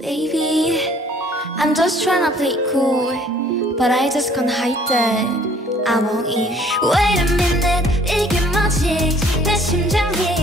Baby, I'm just trying to play cool, but I just can't hide that I want you. Wait a minute, 이게 뭐지? 내 심장이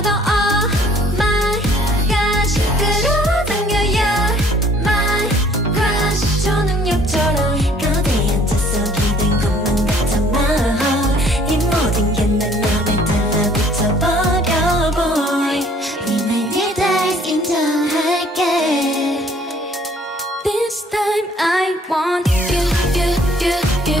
want you, you, you, you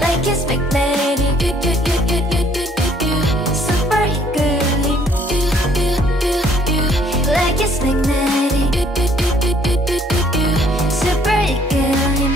Like it's magnetic You, you, you, you, you, you, you, you Super girly You, you, you, you Like it's magnetic You, you, you, you, you, you, you, you Super girly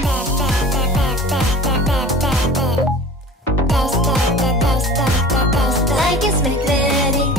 Like it's magnetic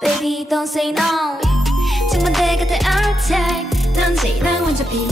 Baby, don't say no 내 곁에 our type 넌 제이랑 완전 피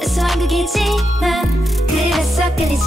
애써한 극이지만 그래서 끌리지.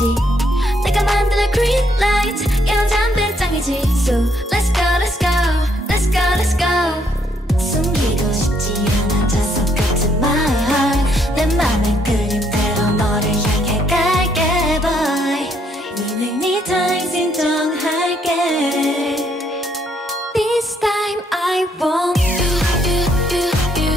내가 만드는 green light 여잔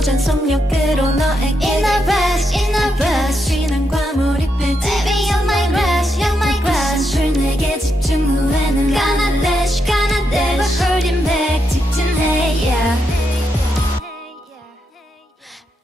눈부신 전속력으로 너의 inner rush inner rush 신앙과 몰입해 Baby you're my crush, you're my crush 술 내게 집중 후에는 가나 dash, 가나 dash Never holding back 직진해 yeah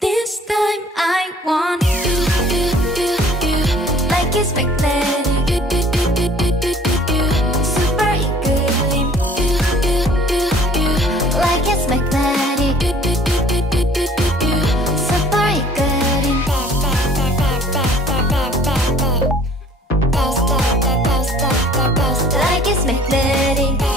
This time I want you, you, you, you Like it's magnetic you,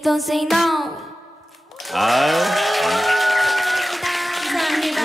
don't say no 아유. 감사합니다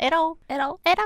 에러 에러 에러